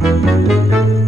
Música